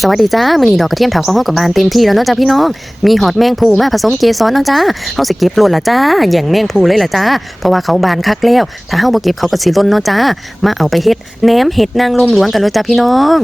สวัสดีจ้ามือนี้ดอกกระเทียมเถาของห้องกับบานเต็มที่แล้วเนาะจ้าพี่น้อง มีหอดแมงภูมาผสมเกสรเนาะจ้าเขาสิเก็บโลดละจ้าอย่างแมงภูเลยละจ้า เพราะว่าเขาบานคักแล้ว ถ้าเขาบ่เก็บเขาก็สิล้นเนาะจ้า มาเอาไปเฮ็ดแหนมเห็ดนางลมหลวงกันเนาะจ้าพี่น้อง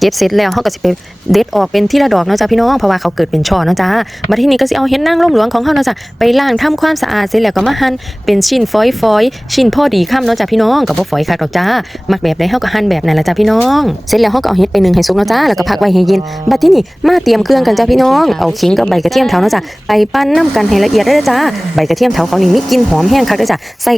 เก็บเสร็จแล้วเฮาก็สิไปเด็ดออกเป็นที่ละดอกเนาะจ้าพี่น้องเพราะว่าเขาเกิดเป็นช่อเนาะจ้ามาที่นี่ก็สิเอาเฮ็ดนางลมหลวงของเฮาเนาะจ้าไปล้างทำความสะอาดเสร็จแล้วก็มาหั่นเป็นชิ้นฝอยๆชิ้นพ่อดีค่ำเนาะจ้าพี่น้องก็บ่ฝอยคักดอกจ้ามักแบบใดเฮาก็หั่นแบบนั้นละจ้าพี่น้อง เสร็จแล้วเฮาก็เอาเฮ็ดไปนึ่งให้สุกเนาะจ้าแล้วก็พักไว้ให้เย็นบัดที่นี่มาเตรียมเครื่องกันจ้าพี่น้องเอาขิงกับใบกระเทียมเถาเนาะจ้าไปปั้นน้ำกันให้ละเอียดได้เลยจ้าใบกระเทียมเถาเขานี่มีกลิ่นหอมแห้งคักเด้อจ้าใส่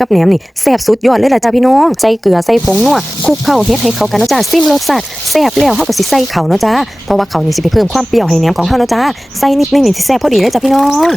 กับแหนมนี่แซ่บสุดยอดเลยละจ้าพี่น้องใส่เกลือใส่ผงนัวคลุกเข้าเฮ็ดให้เข้ากันเนาะจ้าซิมรสชาติแซ่บแล้วเฮาก็สิใส่ข้าเนาะจ้าเพราะว่าเขานี่สิไปเพิ่มความเปรี้ยวให้แหนมของเฮาเนาะจ้าใส่นิดนึงนี่สิแซ่บพอดีเลยจ้าพี่น้อง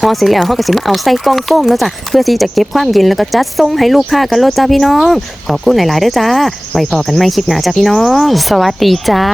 พอเสร็จแล้วเขาก็สิมาเอาใส่กล่องโฟมเนาะจ้าเพื่อที่จะเก็บความเย็นแล้วก็จัดส่งให้ลูกค้ากันโลดจ้าพี่น้อง ขอบคุณหลายๆเด้อจ้า ไว้พอกันไหม่คลิปหนาจ้าพี่น้อง สวัสดีจ้า